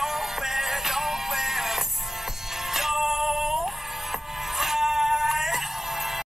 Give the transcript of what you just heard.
Oh.